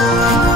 Oh,